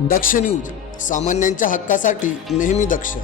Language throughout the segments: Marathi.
दक्ष न्यूज सामान्यांच्या हक्कासाठी नेहमी दक्ष.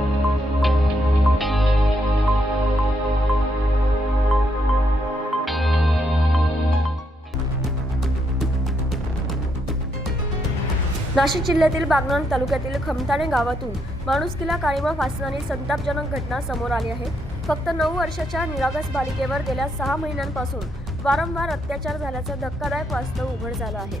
नाशिक जिल्ह्यातील बागनान तालुक्यातील खमताणे गावातून माणुसकीला काळीमा फासणारी संतापजनक घटना समोर आली आहे. फक्त नऊ वर्षाच्या निरागस बालिकेवर गेल्या सहा महिन्यांपासून वारंवार अत्याचार झाल्याचं धक्कादायक वास्तव उघड झालं आहे.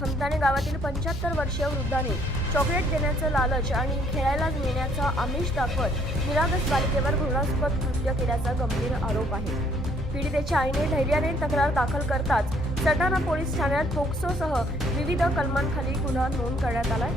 खमताने गावातील पंच्याहत्तर वर्षीय वृद्धाने चॉकलेट देण्याचं लालच आणि खेळायला नेण्याचा आमिष दाखवत निरागस बालिकेवर घृणास्पद कृत्य केल्याचा गंभीर आरोप आहे. पीडितेच्या आईने धैर्याने तक्रार दाखल करताच सटाणा पोलीस ठाण्यात पोक्सोसह विविध कलमांखाली गुन्हा नोंद करण्यात आला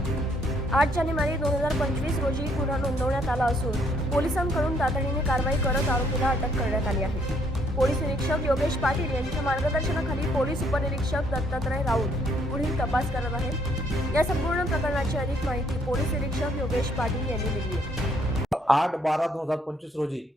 आठ जानेवारी दोन हजार पंचवीस रोजी गुन्हा नोंदवण्यात आला असून पोलिसांकडून तातडीने कारवाई करत आरोपीला अटक करण्यात आली आहे. पोलीस निरीक्षक योगेश पाटील यांच्या मार्गदर्शनाखाली पोलीस उपनिरीक्षक दत्तात्रय राऊत पुढील तपास करत आहेत. या संपूर्ण प्रकरणाची अधिक माहिती पोलीस निरीक्षक योगेश पाटील यांनी दिली आहे. आठ बारा दोन हजार पंचवीस रोजी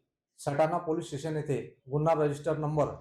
सटाणा पोलीस स्टेशन येथे गुन्हा रजिस्टर नंबर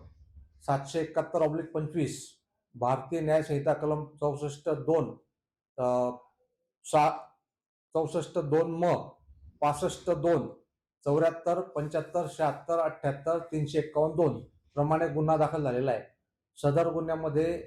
सातशे एकाहत्तर ऑब्लिक पंचवीस भारतीय न्यायसंहिता कलम चौसष्ट दोन सा चौसष्ट दोन म पासष्ट दोन चौऱ्याहत्तर पंच्याहत्तर शहात्तर अठ्ठ्याहत्तर तीनशे एक्कावन्न दोन प्रमाणे गुन्हा दाखल झालेला आहे. सदर गुन्ह्यामध्ये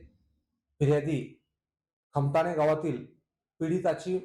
फिर्यादी खमताणे गावातील पीडिताची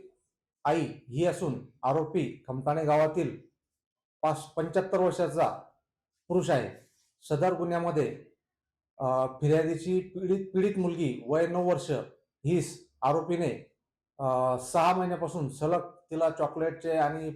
आई ही असून आरोपी खमताणे गावातील पाच पंच्याहत्तर वर्षाचा पुरुष आहे. सदर गुन्ह्यामध्ये फिर्यादीची पीडित पीडित मुलगी वय नऊ वर्ष हीच आरोपीने सहा महिन्यापासून सलग तिला चॉकलेटचे आणि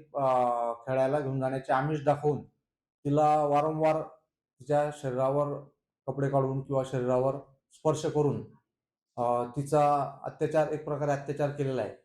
खेळायला घेऊन जाण्याचे आमिष दाखवून तिला वारंवार तिच्या शरीरावर कपडे काढून किंवा शरीरावर स्पर्श करून तिचा अत्याचार एक प्रकारे अत्याचार केलेला आहे.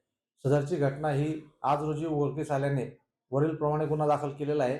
सदरची घटना ही आज रोजी उघडकीस आल्याने वरीलप्रमाणे गुन्हा दाखल केलेला आहे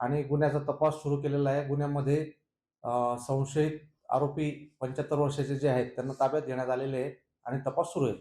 आणि गुन्ह्याचा तपास सुरू केलेला आहे. गुन्ह्यामध्ये संशयित आरोपी पंच्याहत्तर वर्षाचे जे आहेत त्यांना ताब्यात घेण्यात आलेले आहे आणि तपास सुरू आहे.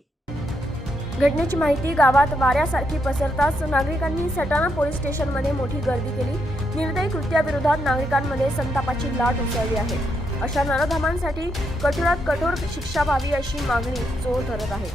घटनेची माहिती गावात वाऱ्यासारखी पसरताच नागरिकांनी सटाणा पोलीस स्टेशनमध्ये मोठी गर्दी केली. निर्दयी कृत्याविरोधात नागरिकांमध्ये संतापाची लाट उसळली आहे. अशा नरधमांसाठी कठोरात कठोर शिक्षा व्हावी अशी मागणी जोर धरत आहे.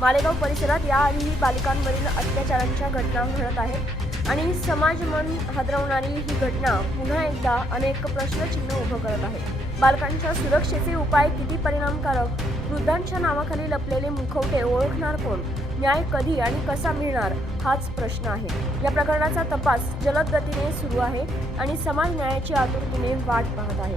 मालेगाव परिसरात याआधीही बालिकांवरील अत्याचारांच्या घटना घडत आहेत. आणि समाज मन हादरवणारी ही घटना पुन्हा एकदा अनेक प्रश्नचिन्ह उभं करत आहे. बालकांच्या सुरक्षेचे उपाय किती परिणामकारक? वृद्धांच्या नावाखाली लपलेले मुखवटे ओळखणार कोण? न्याय कधी आणि कसा मिळणार? हाच प्रश्न आहे. या प्रकरणाचा तपास जलद गतीने सुरू आहे आणि समाज न्यायाची आतुरतेने वाट पाहत आहे.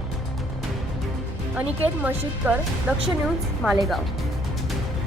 अनिकेत मशिदकर दक्ष न्यूज मालेगाव.